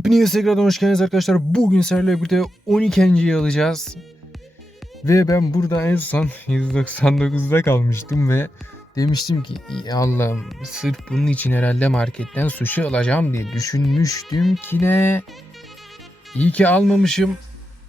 Hepinize tekrardan hoş geldiniz arkadaşlar. Bugün sizlerle birlikte 12.yi alacağız. Ve ben burada en son 199'da kalmıştım ve demiştim ki "İyi Allah'ım sırf bunun için herhalde marketten sushi alacağım diye düşünmüştüm ki ne. İyi ki almamışım.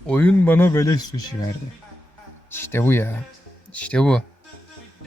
Oyun bana böyle sushi verdi. İşte bu ya. İşte bu.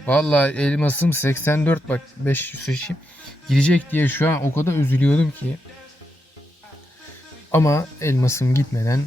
Vallahi elmasım 84 bak 500 sushi gidecek diye şu an o kadar üzülüyordum ki. Ama elmasım gitmeden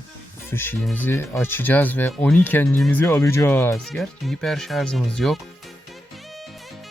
sushi'mizi açacağız ve 12'ncimizi alacağız. Gerçi hiper şarjımız yok.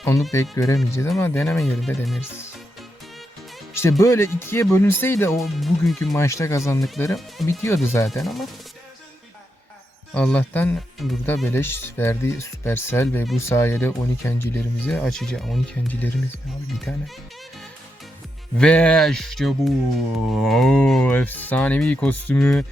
Onu pek göremeyeceğiz ama deneme yerinde deneriz. İşte böyle ikiye bölünseydi o bugünkü maçta kazandıkları bitiyordu zaten ama Allah'tan burada beleş verdi Supercell ve bu sayede 12'cilerimizi açacağız. 12'cilerimiz ne abi bir tane. Ve işte bu Oo, efsanevi kostümü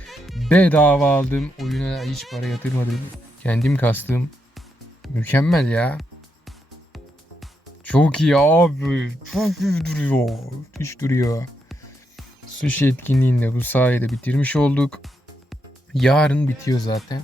bedava aldım. Oyuna hiç para yatırmadım. Kendim kastım. Mükemmel ya. Çok iyi abi. Çok iyi duruyor. Hiç duruyor. Sushi etkinliğini de bu sayede bitirmiş olduk. Yarın bitiyor zaten.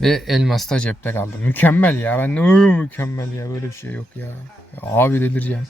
Ve elmas da cepte kaldı. Mükemmel ya. Ben "Oo, mükemmel ya. Böyle bir şey yok ya. ya abi delireceğim.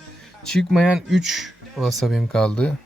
Çıkmayan 3 wasabim kaldı.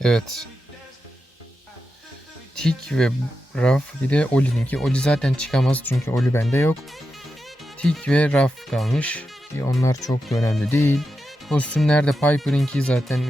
Evet. Tik ve Raf bir de Oli'ninki. Oli zaten çıkamaz çünkü Oli bende yok. Tik ve Raf kalmış. Onlar çok da önemli değil. Kostümlerde Piper'ınki zaten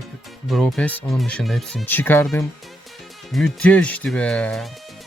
Bropes. Onun dışında hepsini çıkardım. Müthişti be.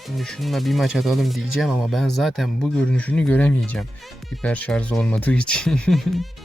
Şimdi şununla bir maç atalım diyeceğim ama ben zaten bu görünüşünü göremeyeceğim. Hiper şarj olmadığı için.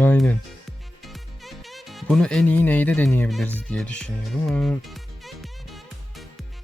Aynen. Bunu en iyi neyde deneyebiliriz diye düşünüyorum. Ama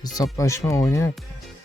Hesaplaşma oynayak.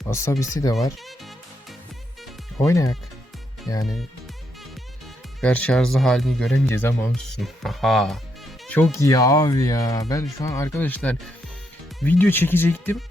Wasabisi de var. Oynayak. Yani hiper şarjlı halini göremeyeceğiz ama olsun. Haha. Çok iyi abi ya. Ben şu an arkadaşlar video çekecektim.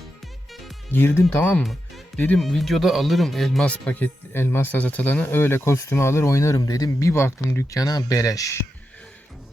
Girdim tamam mı? Dedim videoda alırım elmas paket elmas satılanı öyle kostümü alır oynarım dedim. Bir baktım dükkana beleş.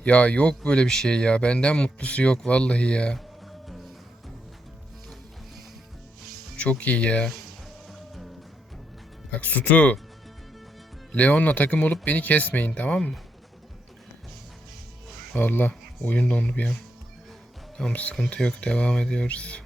Ya yok böyle bir şey ya. Benden mutlusu yok vallahi ya. Çok iyi ya. Bak Sutu. Leon'la takım olup beni kesmeyin tamam mı? Allah oyun dondu bir an. Tamam sıkıntı yok devam ediyoruz.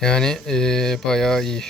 Yani eee bayağı iyi.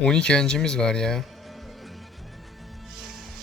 12 encimiz var ya.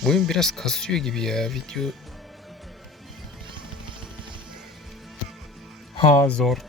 Oyun biraz kasıyor gibi ya video. Ha zort.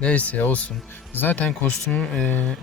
Neyse olsun. Zaten kostümü eee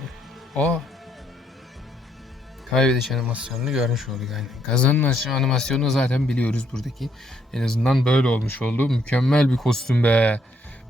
o kaybediş animasyonunu görmüş olduk yani. Kazanın animasyonunu zaten biliyoruz buradaki. En azından böyle olmuş oldu. Mükemmel bir kostüm be.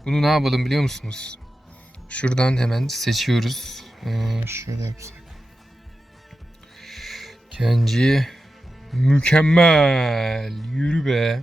Bunu ne yapalım biliyor musunuz? Şuradan hemen seçiyoruz. Ee, şöyle yapsak. Kenji mükemmel. Yürü be.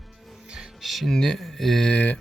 Şimdi ee,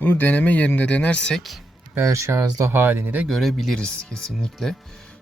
bunu deneme yerinde denersek hiper şarjlı halini de görebiliriz kesinlikle.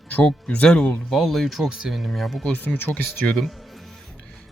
Çok güzel oldu. Vallahi çok sevindim ya. Bu kostümü çok istiyordum.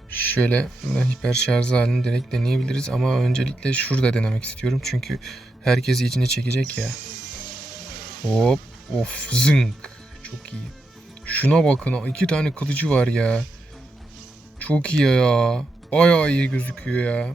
Şöyle hiper şarj halini direkt deneyebiliriz ama öncelikle şurada denemek istiyorum. Çünkü herkes içine çekecek ya. Hop. Of zınk. Çok iyi. Şuna bakın. iki tane kılıcı var ya. Çok iyi ya. Bayağı iyi gözüküyor ya.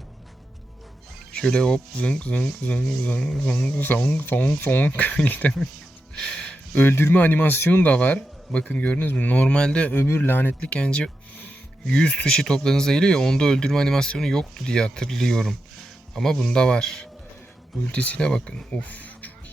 Şöyle hop zınk zınk zınk zınk zınk zınk zınk zınk. Öldürme animasyonu da var. Bakın gördünüz mü? Normalde öbür lanetli kenci 100 sushi topladığınızda geliyor ya onda öldürme animasyonu yoktu diye hatırlıyorum. Ama bunda var. Ultisine bakın. Of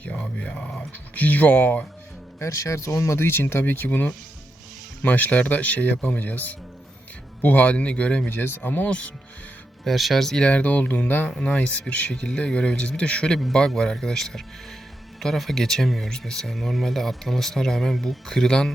iyi abi ya. Çok iyi ya. Her şarj olmadığı için tabii ki bunu maçlarda şey yapamayacağız. Bu halini göremeyeceğiz ama olsun. Her şarj ileride olduğunda nice bir şekilde görebileceğiz. Bir de şöyle bir bug var arkadaşlar. Bu tarafa geçemiyoruz mesela. Normalde atlamasına rağmen bu kırılan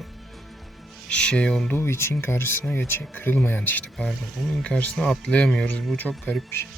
şey olduğu için karşısına geçe kırılmayan işte pardon. Bunun karşısına atlayamıyoruz. Bu çok garip bir şey.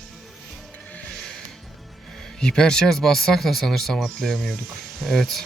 Hiperşarj bassak da sanırsam atlayamıyorduk. Evet.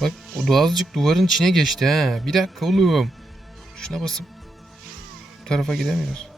Bak o da azıcık duvarın içine geçti ha. Bir dakika oğlum. Şuna basıp Bu tarafa gidemiyoruz.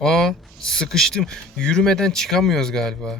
Aa sıkıştım. Yürümeden çıkamıyoruz galiba.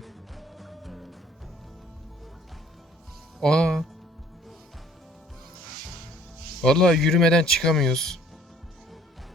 Aa. Vallahi yürümeden çıkamıyoruz.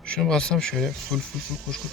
Şunu bassam şöyle full full full koş koş.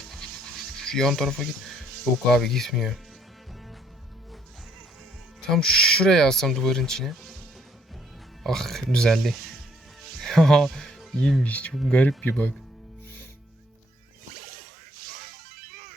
Şu yan tarafa git. Yok abi gitmiyor. Tam şuraya alsam duvarın içine. Ah düzeldi. İyiymiş. Çok garip bir bak.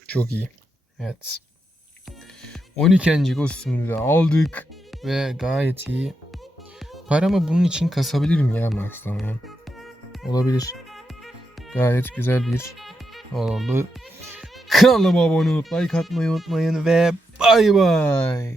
Çok iyi. Evet. 12. kostümü de aldık. Ve gayet iyi. Paramı bunun için kasabilirim ya maxlamaya. Olabilir. Gayet güzel bir oldu. Kanalıma abone olup like atmayı unutmayın ve bay bay.